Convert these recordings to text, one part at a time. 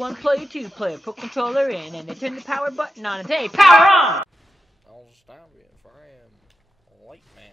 one player, two player, put controller in, and they turn the power button on and say, Power on! I'll stop you if I am light man.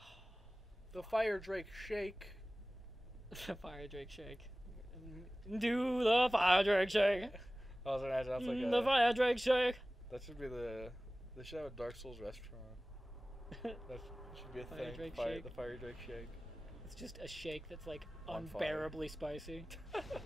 The fire drake shake. the fire drake shake. Do the fire drake shake. I was imagine that's like Mm, a, the fire drake shake. that should be the they should have a Dark Souls restaurant. That should be a Fire thing. drake fire, shake. The fire drake shake. It's just a shake that's like On unbearably spicy.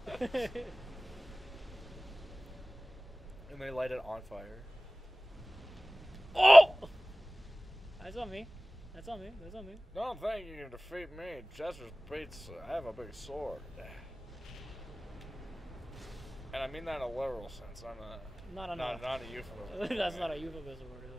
And they light it on fire. oh! That's on me. That's on me. That's on me. No, thank you. You defeat me, Jester's Pizza. I have a big sword. And I mean that in a literal sense. I'm a Not not, a. not a euphemism. That's not a euphemism. Or anything.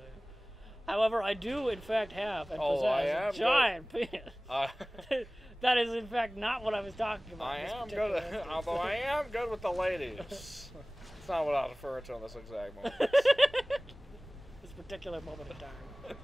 However, I do in fact have and Oh, I possess am a giant penis. I, that is in fact not what I was talking about. I am good. although I am good with the ladies. It's not what I referring to in this exact moment. this particular moment of time.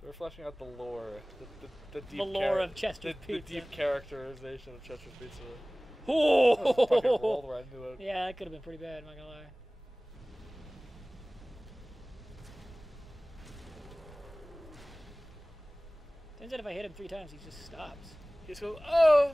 So we're fleshing out the lore, the, the, the deep The lore of Chester's the, the deep characterization of Chester's Pizza. I just fucking rolled Oh! right into it. Yeah, that could have been pretty bad. I'm not gonna lie. Turns out if I hit him three times, he just stops. He just goes, "Oh,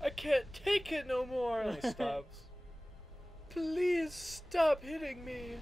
I can't take it no more," and he stops. Please stop hitting me.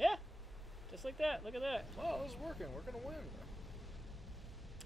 Yeah, just like that. Look at that. Oh, this is working. We're gonna win.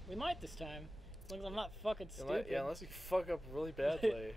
We might this time, as long as I'm not fucking stupid. yeah, unless you fuck up really badly.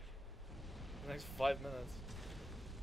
the next five minutes.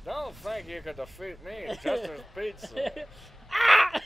Don't think you could defeat me, Chester's Pizza. ah!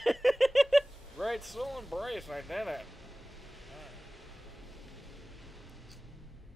Great soul embrace, I did it.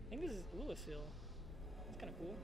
I think this is Ulasil. That's kind of cool.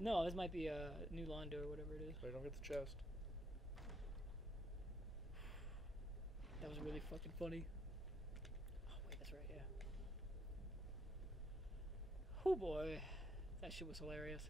No, this might be uh, New Londo or whatever it is. But I don't get the chest. That was really fucking funny. Oh wait, that's right, yeah. Oh boy, that shit was hilarious.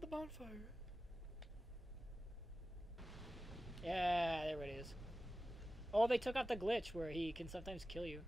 The bonfire. Yeah, there it is. Oh, they took out the glitch where he can sometimes kill you.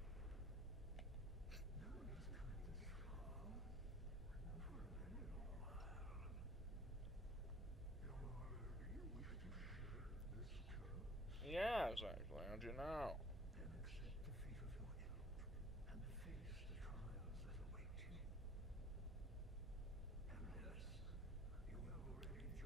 Yes, actually, how'd you know?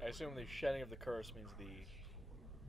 I assume the shedding of the curse means the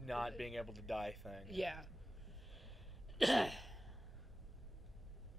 not being able to die thing. Yeah.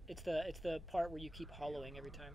it's the it's the part where you keep hollowing every time.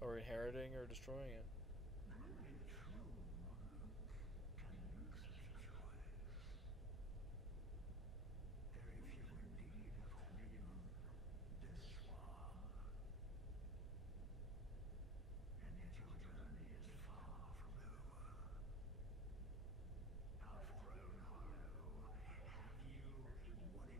Or inheriting or destroying it.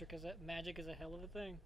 Magic is a magic is a hell of a thing.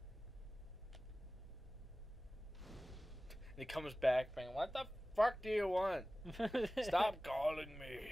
And he comes back being, what the fuck do you want? Stop calling me.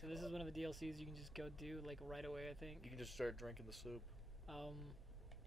So this is one of the DLCs you can just go do like right away. I think. You can just start drinking the soup. Um,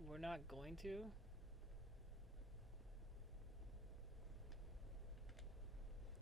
we're not going to.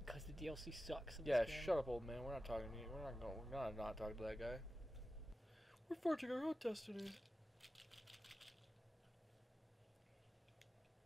Because the DLC sucks. Yeah, shut up, old man. We're not talking to you. We're not going. We're not not talking to that guy. We're forging our own destiny.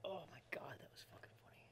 Oh my god, that was fucking funny.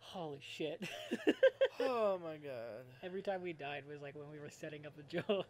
Holy shit. Oh my god. Every time we died was like when we were setting up a joke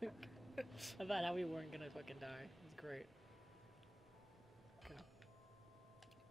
about how we weren't gonna fucking die. It was great.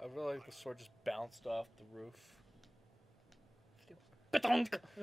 I really like the sword just bounced off the roof.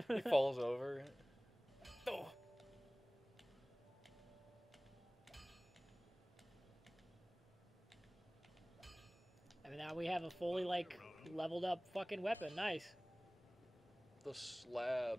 He falls over. And now we have a fully like leveled up fucking weapon. Nice. The slab.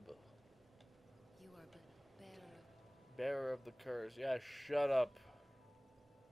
You are but bearer Bearer of the curse. Yeah, shut up.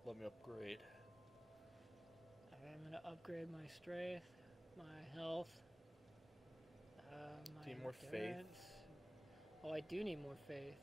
Let me upgrade. I'm gonna upgrade my strength, my health, uh, my Do you need more faith? Oh, I do need more faith.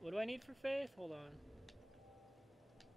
What do I need for faith? Hold on.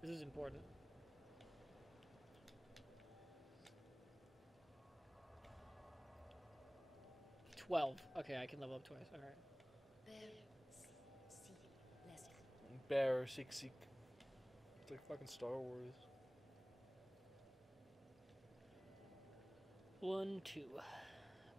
This is important. Twelve. Okay, I can level up twice. All right. bear see blessed. Bearer, seek, seek. It's like fucking Star Wars. One, two.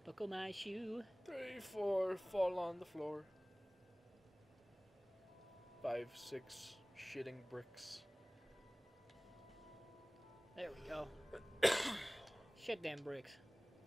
Buckle my shoe. Three, four, fall on the floor. Five, six, shitting bricks. There we go. Shit, them bricks.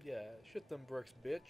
Yeah, shit them bricks, bitch.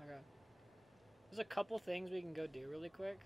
Okay. There's a couple things we can go do really quick.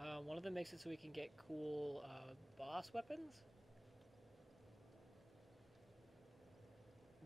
Uh, one of them makes it so we can get cool uh, boss weapons.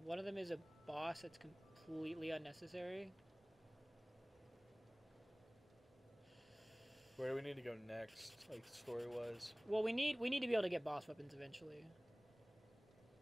One of them is a boss that's completely unnecessary. Where do we need to go next? Like story wise. Well, we need we need to be able to get boss weapons eventually.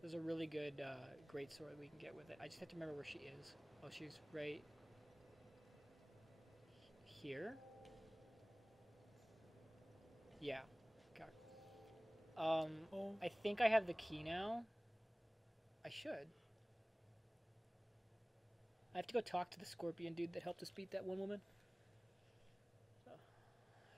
There's a really good, uh, great sword we can get with it. I just have to remember where she is. Oh, she's right here. Yeah, got her. Um, Oh. I think I have the key now. I should. I have to go talk to the scorpion dude that helped us beat that one woman. So,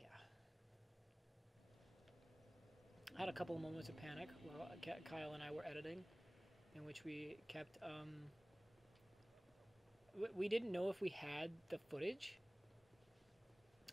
yeah. I had a couple of moments of panic while Kyle and I were editing, in which we kept. Um, we didn't know if we had the footage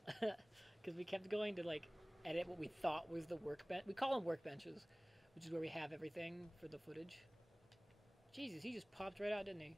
because we kept going to like edit what we thought was the workbench. We call them workbenches, which is where we have everything for the footage. Jesus, he just popped right out, didn't he?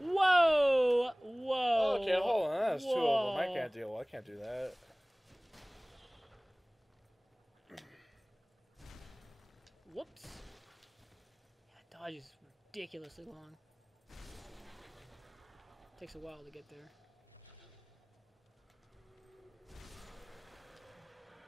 Whoa! Whoa! Oh, okay, hold on. That's two of them. I can't deal. I can't do that. Whoops. That dodge is ridiculously long. Takes a while to get there.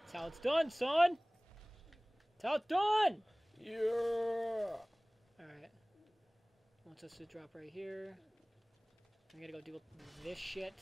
That's how it's done, son! That's how it's done! Yeah. Alright. Wants us to drop right here. I gotta go deal with this shit.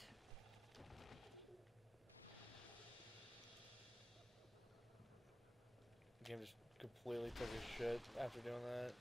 The Game just completely took a shit after doing that.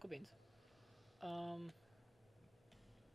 Cool beans. Um,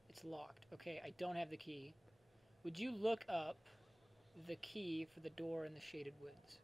it's locked. Okay, I don't have the key. Would you look up the key for the door in the shaded woods?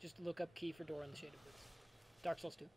Just look up key for door in the Shaded Woods. Dark Souls 2. To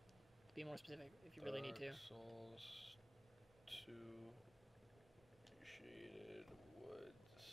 be more specific, if you really need to. Dark Souls 2 Shaded Woods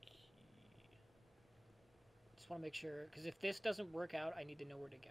Key. Just want to make sure, because if this doesn't work out, I need to know where to go.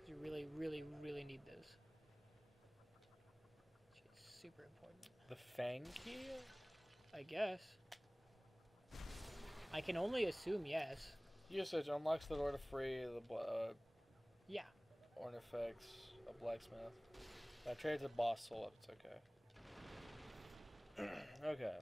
'Cause you really, really, really need this. It's super important. The Fang Key? I guess. I can only assume yes. Usage unlocks the door to free the uh, Yeah. Ornifex, a blacksmith. I traded the boss soul up, it's okay. okay.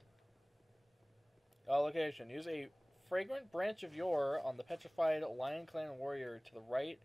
Uh, location. Use a fragrant branch of yore on the petrified Lion Clan warrior to the right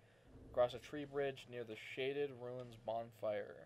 across a tree bridge near the shaded ruins bonfire.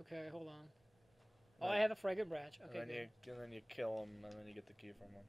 Okay, hold on. Oh, I have a fragrant branch. Okay. and, then you, and then you kill him, and then you get the key from him.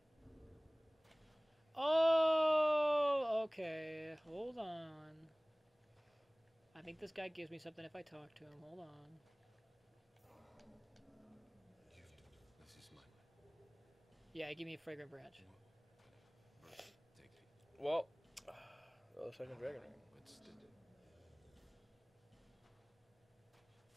Oh, okay. Hold on. I've think this guy gives me something if I talk to him. Hold on. This is mine. Yeah, give me a fragrant branch. Take it. Well, oh, second dragon ring.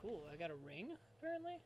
Cool. I got a ring apparently.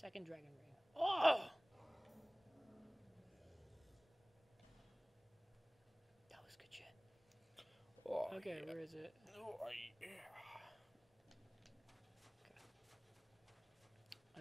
Second dragon ring. Oh! That was good shit. Oh, Okay, yeah. where is it? Oh, I, yeah.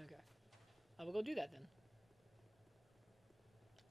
Okay. I will go do that then.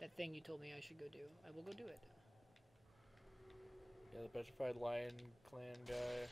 That thing you told me I should go do. I will go do it. Yeah, the petrified lion clan guy.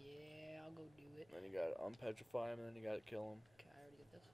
Yeah, I'll go do it. Then you got to unpetrify him, and then you got to kill him. Okay, I already did this.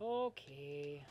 Okay.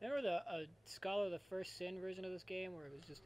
Remember the uh, Scholar of the First Sin version of this game where it was just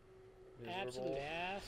absolute ass?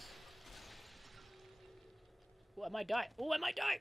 Oh, I might die. Oh, I might die!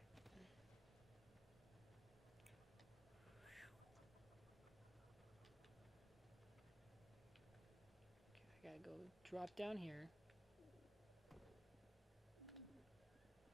Okay, I gotta go drop down here.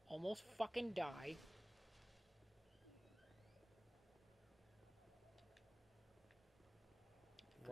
Almost fucking die.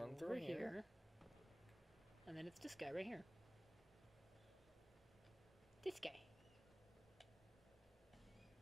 Over through here. And then it's this guy right here. This guy.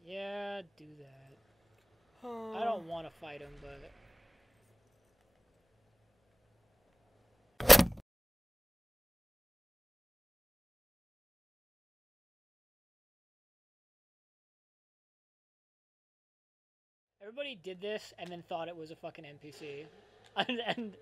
Yeah, do that. I don't want to fight him, but everybody did this and then thought it was a fucking NPC, and, and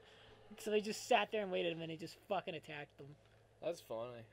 so they just sat there and waited, and then he just fucking attacked them. That's funny.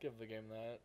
Give the game that.